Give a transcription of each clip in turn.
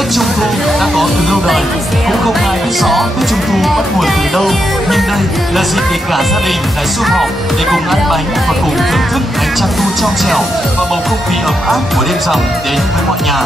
Tết Trung Thu đã có từ lâu đời. Cũng không ai biết rõ Tết Trung Thu bắt nguồn từ đâu, Nhưng đây là dịp để cả gia đình lại sum họp Để cùng ăn bánh và cùng thưởng thức ánh trăng thu trong trẻo Và bầu không khí áp của đêm rằm đến với mọi nhà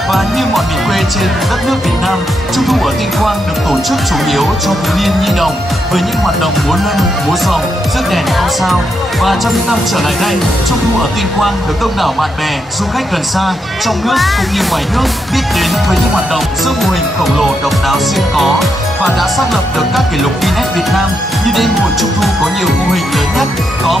và như mọi miền quê trên đất nước Việt Nam, Trung thu ở Tuyên Quang được tổ chức chủ yếu cho thiếu niên nhi đồng với những hoạt động múa lân, múa rồng, rước đèn ông sao. Và trong những năm trở lại đây, Trung thu ở Tuyên Quang được đông đảo bạn bè, du khách gần xa, trong nước cũng như ngoài nước biết đến với những hoạt động giữa mô hình khổng lồ độc đáo riêng có và đã xác lập được các kỷ lục Guinness Việt Nam như đêm hội Trung thu có nhiều mô hình lớn nhất, có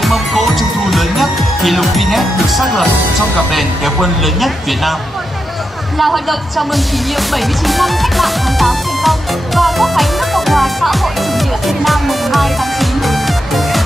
mâm cỗ Trung thu lớn kỷ lục Guinness được xác lập trong cặp đèn kéo quân lớn nhất Việt Nam là hoạt động chào mừng kỷ niệm 79 năm cách mạng tháng 8 thành công và quốc khánh nước Cộng hòa xã hội chủ nghĩa Việt Nam mùng 2 tháng 9.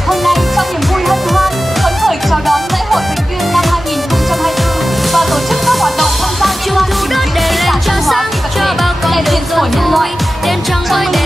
Hôm nay trong niềm vui hân hoan, phấn khởi chào đón lễ hội thành viên năm 2024 và tổ chức các hoạt động tham gia liên hoan trình diễn di sản văn hóa phi vật thể, đại diện của nhân loại. Chào mừng năm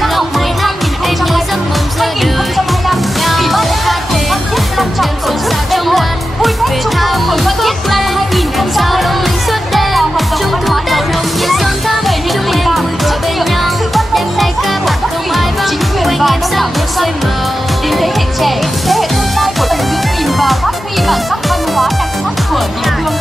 Tết Trung thu phường Phan Thiết năm 2024 trung thu đã nồng như son thắm chúng em vui đùa bên nhau. Đêm nay ca bạn không ai vắng quanh em sao một soi màu. Đến thế hệ trẻ thế hệ tương lai của tận giữ gìn và phát huy bản sắc văn hóa đặc sắc của địa phương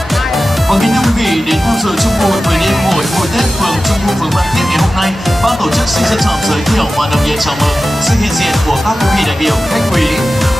và kính thưa quý vị đến tham dự chung vui với đêm hội hội Tết phường Trung thu phường Phan Thiết ngày hôm nay, ban tổ chức xin trân trọng giới thiệu và nồng nhiệt chào mừng sự hiện diện của các quý vị đại biểu khách quý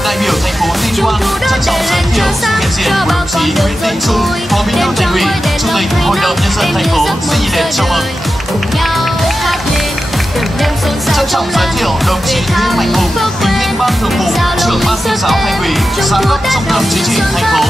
đại biểu thành phố Tuyên Quang. Trân trọng chí Nguyễn phó bí thư thành ủy, chủ tịch hội đồng nhân dân thành phố xin nhiệt liệt chào mừng. Trân trọng giới thiệu đồng chí Nguyễn Mạnh Hùng, Ủy viên Ban Thường vụ, trưởng Ban tuyên giáo thành ủy, giám đốc trung tâm chính trị thành phố.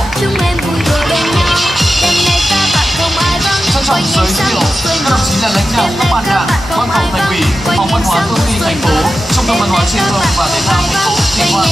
Trân trọng giới thiệu các đồng chí là lãnh đạo các ban đảng, văn phòng thành ủy, phòng văn hóa thông tin thành phố, trung tâm văn hóa truyền thông và thể thao thành phố Tuyên Quang.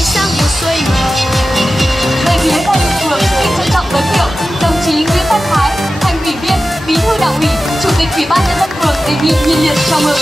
Chào mừng.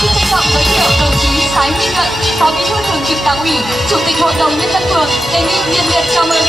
Xin trân trọng giới thiệu đồng chí Sái Minh Nhuận, phó bí thư thường trực đảng ủy, chủ tịch hội đồng nhân dân phường đề nghị nhiệt liệt chào mừng.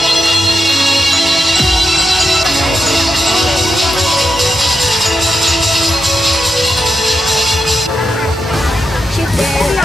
chiếc đèn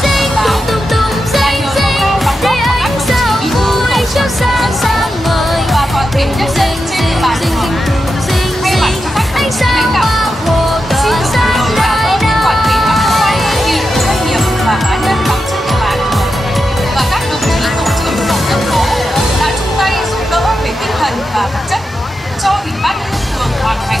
đô ủy ban nhân dân phường hoàn thành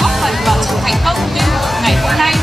góp phần vào sự thành công như ngày hôm nay.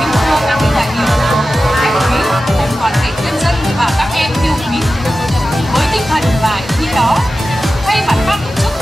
Những cô các vị đại biểu thành quý cùng toàn thể nhân dân và các em yêu quý. Với tinh thần và ý nghĩa đó, thay mặt ban tổ chức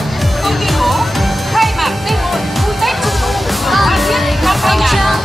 tôi tuyên bố khai mạc lễ hội vui tết trung thu phường phan thiết năm 2020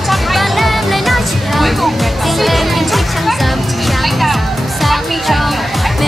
cuối cùng xin kính chúc các đồng chí lãnh đạo, các vị đại biểu khách quý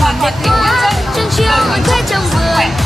và toàn thể nhân dân, lời chúc sức khỏe.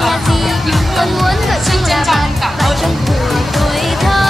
là gì muốn gọi chung là bạn bạn trong buổi tuổi thơ.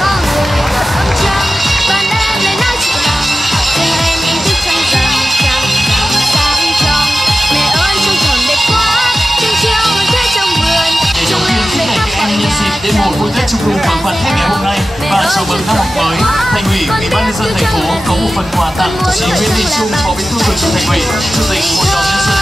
Có người là âm trăng bạn em lại nói chuyện lòng. Tình em em thức trăng rằm trăng rằm sáng trong mẹ ơi trong tròn đẹp quá trăng chiếu mình thấy trong vườn. Trong em lại khắp mọi nhà đến mùa vui tết trung thu vắng mặt hết ngày hôm nay. và chào mừng năm học mới. Thành ủy ủy ban nhân dân thành phố có một phần quà tặng cho chị nguyễn thị trung phó bí thư thường trực thành ủy chủ tịch hội đồng nhân dân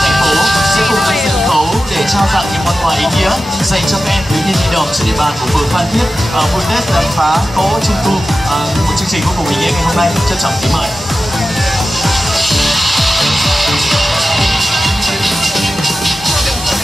trao tặng những món quà ý nghĩa dành cho các em thiếu niên nhi đồng trên địa bàn của phường Phan Thiết. À, vui Tết khám phá cố trung thu, uh, một chương trình vô cùng ý nghĩa ngày hôm nay. Trân trọng kính mời.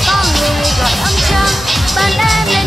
con người gọi âm cha bạn em lên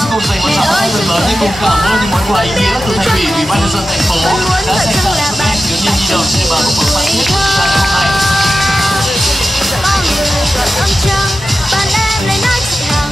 sẽ cùng dành một tràng pháo thật lớn để cùng cảm ơn những món quà ý nghĩa từ Thành ủy, Ủy ban nhân dân thành phố đã dành tặng cho các em thiếu niên nhi đồng trên địa bàn của phường Phan Thiết trong ngày hôm nay.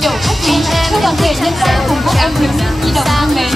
Kiểu khách quý, các đoàn thể nhân dân cùng các em thiếu niên nhi đồng mến.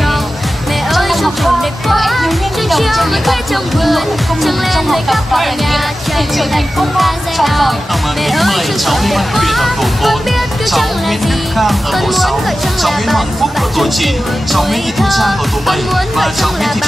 Mẹ ơi trăng học thơm đẹp các quá. trăng địa ngân bàn thế trong vườn không trăng lên và mọi rèn nhà trăng để trở thành công an tròn giỏi. Chào mừng đến 10 cháu Văn Quyền ở tổ 4, cháu Nguyễn Đức Khang ở tổ 6, cháu Nguyễn Hoàng Phúc ở tổ 9, cháu Nguyễn Thị Thu Trang ở tổ 7 và cháu Nguyễn Thị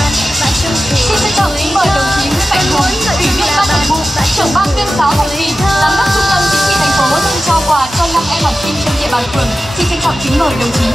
Xin trân trọng kính mời đồng chí Nguyễn Mạnh Hùng, Ủy viên Ban Thường vụ, trưởng ban tuyên giáo thành ủy, giám đốc trung tâm chính trị thành phố dâng trao quà cho năm em học sinh trên địa bàn phường. Xin trân trọng kính mời đồng chí.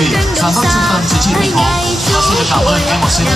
Ủy, giám đốc trung tâm chính trị thành phố. Và xin được cảm ơn em học sinh.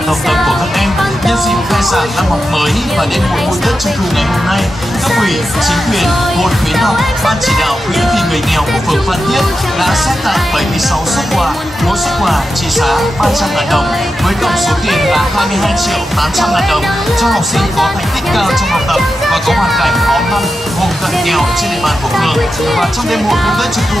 Học tập của các em nhân dịp khai giảng năm học mới và đến buổi vui Tết Trung thu ngày hôm nay, cấp ủy, chính quyền, hội khuyến học, ban chỉ đạo quỹ vì người nghèo của phường Phan Thiết đã xét tặng 76 xuất quà, mỗi xuất quà trị giá 300 ngàn đồng với tổng số tiền là 22 triệu 800 ngàn đồng cho học sinh có thành tích cao trong học tập và có hoàn cảnh khó khăn, hộ cận nghèo trên địa bàn của phường. Và trong đêm hội vui Tết Trung thu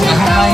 ngày hôm nay,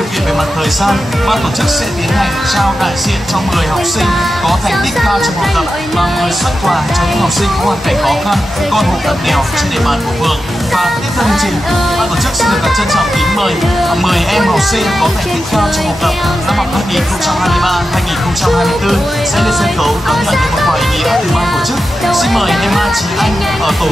điều kiện về mặt thời gian, ban tổ chức sẽ tiến hành trao đại diện cho 10 học sinh có thành tích cao trong học tập và 10 xuất quà cho những học sinh có hoàn cảnh khó khăn, con hộ cận nghèo trên địa bàn của phường. Và tiếp theo chương trình, ban tổ chức xin được trân trọng kính mời 10 em học sinh có thành tích cao trong học tập năm học 2023-2024 sẽ lên sân khấu đón nhận những món quà ý nghĩa từ ban tổ chức. Xin mời em Ma Trí Anh ở tổ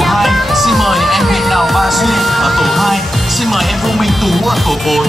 2, xin mời em Nguyễn Đào Ba Duy ở tổ 2, xin mời em Vũ Minh Tú ở tổ 4,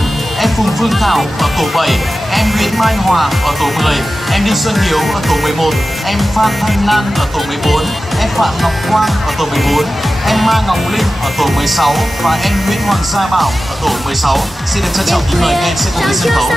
Phùng Phương Thảo ở tổ 7, em Nguyễn Mai Hòa ở tổ 10, em Đinh Xuân Hiếu ở tổ 11, em Phan Thanh Lan ở tổ 14, em Phạm Ngọc Quang ở tổ 14, em Ma Ngọc Linh ở tổ 16 và em Nguyễn Hoàng Gia Bảo ở tổ 16. Xin được trân trọng kính mời các em sẽ cùng lên sân khấu.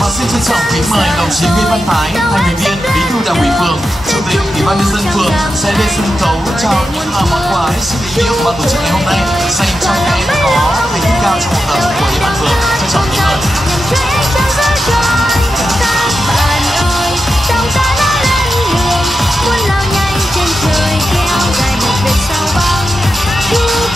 Và xin trân trọng kính mời đồng chí Nguyễn Văn Thái, thành ủy viên, bí thư đảng ủy phường, chủ tịch ủy ban nhân dân phường sẽ lên sân khấu trao những uh, món quà hết sức ý nghĩa của ban tổ chức ngày hôm nay dành cho các em có thành tích cao trong học tập của địa bàn phường. Trân trọng kính mời.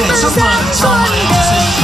Để chúc mừng cho 10 em sinh.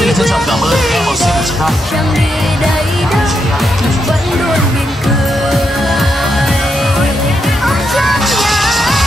Xin được trân trọng cảm ơn các em học sinh của chúng ta. Vẫn luôn mỉm cười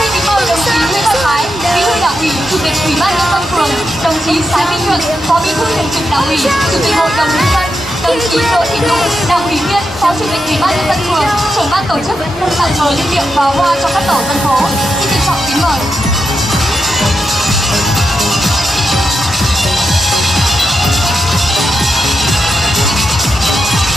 Ông kính mời đồng chí Nguyễn Văn Thái, bí thư đảng ủy, chủ tịch ủy ban nhân dân phường, đồng chí thái Minh Nhuận, phó bí thư thường trực đảng ủy, chủ tịch hội đồng nhân dân, đồng chí Đỗ Thị Nhung, đảng ủy viên, phó chủ tịch ủy ban nhân dân phường, trưởng ban tổ chức, tặng cờ lưu niệm và hoa cho các tổ dân phố. Xin trân trọng kính mời.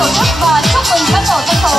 Tổ chức và chúc mừng các tổ dân phố.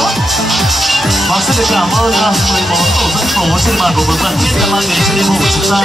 Và xin được cảm ơn uh, 14 tổ dân phố trên địa bàn của Vườn Phan Thiết đã mang đến cho đêm hội của chúng ta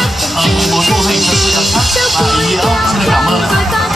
uh, 14 mô hình thật sự đặc sắc và ý nghĩa. Xin được cảm ơn.